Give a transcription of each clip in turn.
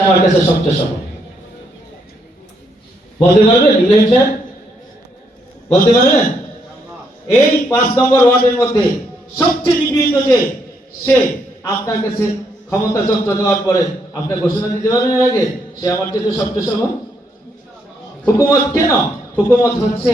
আমার কাছে সবচেয়ে সফল। বলতে পারবেন ইব্রাহিম সাহেব বলতে পারবেন? এই পাঁচ নম্বর ওয়ার্ডের মধ্যে সবচেয়ে নিপীড়িত যে, সে আপনার কাছে ক্ষমতা যন্ত্র দেওয়ার পরে আপনার ঘোষণা দিতে পারবেন এর আগে? সে আমার চেয়ে সবচেয়ে সফল? হুকুমত কেন? হুকুমত হচ্ছে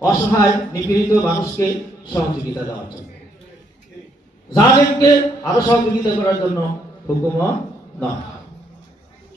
অসহায়, নিপীড়িত মানুষকে সহযোগিতা দেওয়ার জন্য। জালেমকে আরও সহযোগিতা করার জন্য হুকুমত নয়।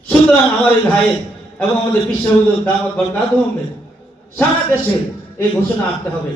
সুতরাং আমার এই ভাইয়ের এবং আমাদের বিশ্বহুদুর দামত বরকাত সারা দেশে এই ঘোষণা আনতে হবে।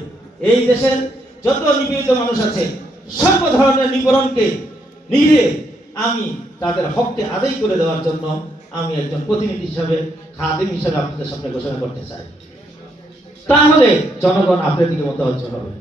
এই দেশের যত নিপীড়িত মানুষ আছে, সর্ব ধরনের নিপরণকে নিজে আমি তাদের হককে আদায় করে দেওয়ার জন্য আমি একজন প্রতিনিধি হিসাবে, খাদিম হিসাবে আপনাদের সামনে ঘোষণা করতে চাই। তাহলে জনগণ আপনার দিকে মতবাজ্য হবে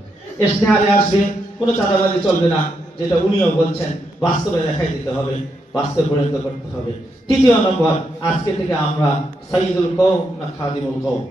ইশতেহারে আসবে, কোনো চাঁদাবাজি চলবে না, যেটা উনিও বলছেন। বাস্তবে দেখাই দিতে হবে, বাস্তবে পরিণত করতে হবে। তৃতীয় নম্বর, আজকে থেকে আমরা সাইদুল কৌম না খাদিমুল কৌম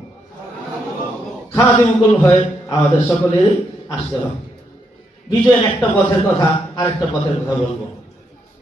খাদিমুল হয়ে আমাদের সকলের আসতে হবে। বিজয়ের একটা পথের কথা, আরেকটা পথের কথা বলব।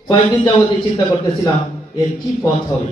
কয়েকদিন যাবতীয় চিন্তা করতেছিলাম, এর কি পথ হবে?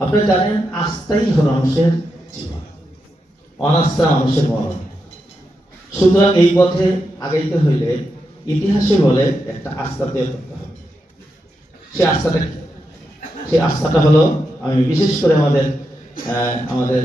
আপনারা জানেন, আস্থাই হলো মানুষের জীবন। অনাস্থা মানুষের মরণ। সুতরাং এই পথে আগাইতে হইলে ইতিহাসে বলে একটা আস্থা তৈরি করতে হবে। সে আস্থাটা কি? সেই আস্থাটা হলো, আমি বিশেষ করে আমাদের আমাদের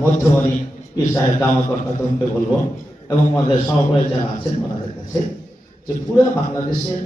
মধ্যমণি পীর সাহেব দামা কর্তাতমকে বলব এবং আমাদের সমপরে যারা আছেন ওনাদের কাছে যে পুরো বাংলাদেশের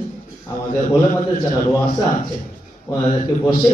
আমাদের ওলামাদের যারা রোয়াসা আছে, ওনাদেরকে বসে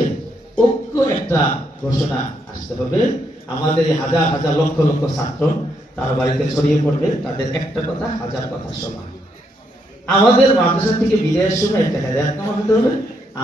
ঐক্য একটা ঘোষণা আসতে হবে। আমাদের এই হাজার হাজার লক্ষ লক্ষ ছাত্র তার বাড়িতে ছড়িয়ে পড়বে, তাদের একটা কথা, হাজার কথা সমান। আমাদের মাদ্রাসা থেকে বিদায়ের সময় একটা হেদায়ত নামা হতে হবে।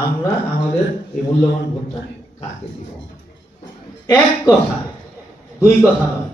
আমরা আমাদের এই মূল্যবান ভোটটা কাকে দিব? এক কথা, দুই কথা নয়।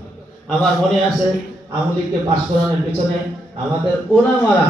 আমার মনে আছে আমলিগকে পাশ করানোর পেছনে আমাদের ওনামারা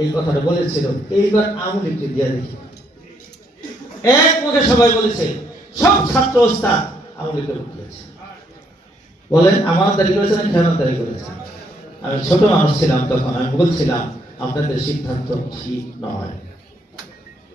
এই কথাটা বলেছিল। এইবার আমলিগকে দিয়ে দেখি। এক মুখে সবাই বলেছে, সব ছাত্র ওস্তাদ আমলিগকে ভোট দিয়েছে। বলেন, আমার দাঁড়ি করেছে না খেয়ানত দাঁড়ি করেছে আমি ছোট মানুষ ছিলাম তখন, আমি বলছিলাম আপনাদের সিদ্ধান্ত ঠিক নয়।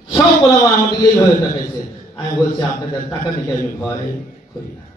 সব বলামা আমাদেরকে এইভাবে দেখাইছে। আমি বলছি, আপনাদের টাকা দিকে আমি ভয় করি না।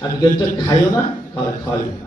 আমি কেউটা খাইও না কাউকে খাওয়াই না।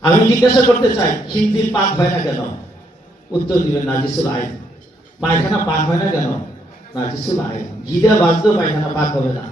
আমি জিজ্ঞাসা করতে চাই খিন্দির পাক হয় না কেন? উত্তর দিবেন, নাজিসুল আইন। পায়খানা পাক হয় না কেন? নাজিসুল আইন। ঘিদা বাজতেও পায়খানা পাক হবে না।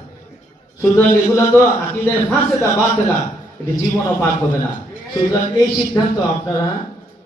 সুতরাং এগুলো তো আকিদায় ফাঁসে দা বাতে না এটি জীবনও পাক হবে না। সুতরাং এই সিদ্ধান্ত আপনারা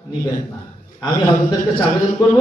নিবেন না। আমি হজরতের কাছে আবেদন করব।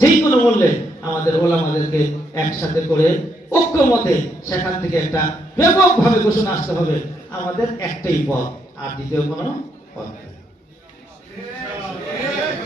যে কোনো মূল্যে আমাদের ওলামাদেরকে একসাথে করে ঐক্যমতে সেখান থেকে একটা ব্যাপকভাবে ঘোষণা আসতে হবে। আমাদের একটাই পথ, আর দ্বিতীয় কোনো পথ।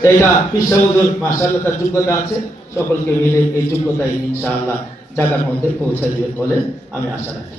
এইটা মাসাল্লাহ তার যোগ্যতা আছে। সকলকে মিলে এই যোগ্যতাই ইনশাআল্লাহ জায়গার মধ্যে পৌঁছে বলে আমি আশা রাখি।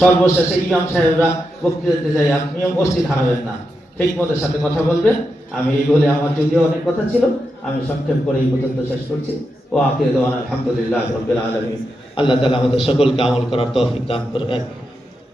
সর্বশেষে ইমাম সাহেবরা বক্তৃতা যাই, আপনিও উপস্থিত হারাবেন না। ঠিক মতের সাথে কথা বলবেন আমি এই বলে আমার যদিও অনেক কথা ছিল। আমি সংক্ষেপ করে এই পর্যন্ত শেষ করছি। ও আকির দেওয়ান আলহামদুলিল্লাহ রব্বিল আলমিন। আল্লাহ তালা আমাদের সকলকে আমল করার তৌফিক দান করবে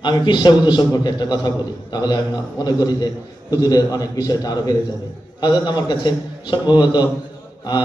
আমি পিসা সম্পর্কে একটা কথা বলি। তাহলে আমি মনে করি যে হুজুরের অনেক বিষয়টা আরও বেড়ে যাবে। হাজার আমার কাছে সম্ভবত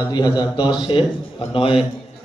দুই হাজার দশে বা নয়ে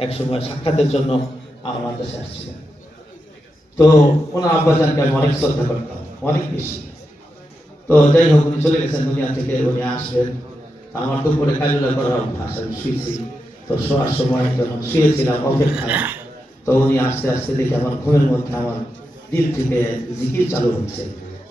এক সময় সাক্ষাতের জন্য আমার কাছে আসছিলেন তো ওনার আব্বাজানকে আমি অনেক শ্রদ্ধা করতাম, অনেক বেশি। তো যাই হোক উনি চলে গেছেন দুনিয়া থেকে উনি আসবেন। আমার দুপুরে কাজুলা করার অভ্যাস, আমি শুয়েছি তো শোয়ার সময় যখন শুয়েছিলাম, অপেক্ষায়, তো উনি আস্তে আস্তে দেখে আমার ঘুমের মধ্যে আমার দিল থেকে জিকির চালু হচ্ছে।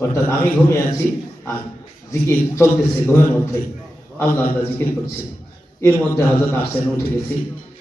অর্থাৎ আমি ঘুমিয়ে আছি আর জিকির চলতেছে ঘুমের মধ্যেই আল্লাহ আল্লাহ জিকির করছি। এর মধ্যে হজরত আসছেন উঠে গেছি।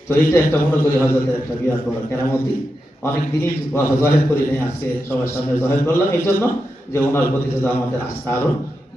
তো এইটা একটা মনে করি হজরতের একটা বিরাট বড় কেরামতি। অনেক দিনই জহের করি নাই আজকে সবার সামনে জহের করলাম। এই জন্য যে ওনার প্রতি যদি আমাদের আস্থা আরও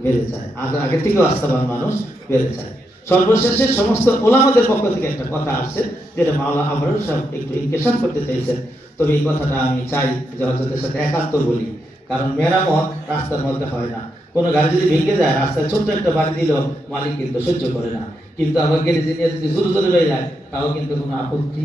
বেড়ে যায়। আগে আগে থেকেও আস্থাবান মানুষ বেড়ে যায়। সর্বশেষে সমস্ত ওলামাদের পক্ষ থেকে একটা কথা আসছে, যেটা মাওলা আমরাও সব একটু ইনকেশন করতে চাইছেন। তবে এই কথাটা আমি চাই যে হজরতের সাথে একাত্তর বলি, কারণ মেরামত রাস্তার মধ্যে হয় না। কোনো গাড়ি যদি ভেঙে যায়, রাস্তায় ছোট্ট একটা বাড়ি দিল মালিক কিন্তু সহ্য করে না। কিন্তু আবার নিয়ে যদি জোরে জোরে বেড়ে যায় তাও কিন্তু কোনো আপত্তি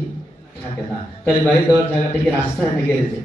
থাকে না। তাহলে বাড়ি দেওয়ার জায়গাটা কি রাস্তায় না গ্যারেজে?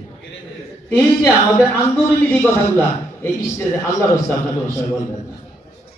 এই যে আমাদের আন্দোলনী যে কথাগুলা, এই স্টেজে আল্লাহর হস্তে আপনার কোনো সময় বলবেন না।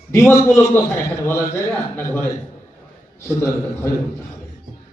দ্বিমতমূলক কথা এখানে বলার জায়গা না ঘরে? সুতরাং ঘরে বলতে হবে।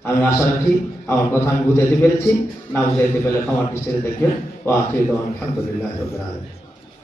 আমি আশা রাখি আমার কথা আমি বুঝাইতে পেরেছি। না বুঝাইতে পেরে ক্ষমার দৃষ্টিতে দেখবেন। ও আখির আলহামদুলিল্লাহ রবিল আলমী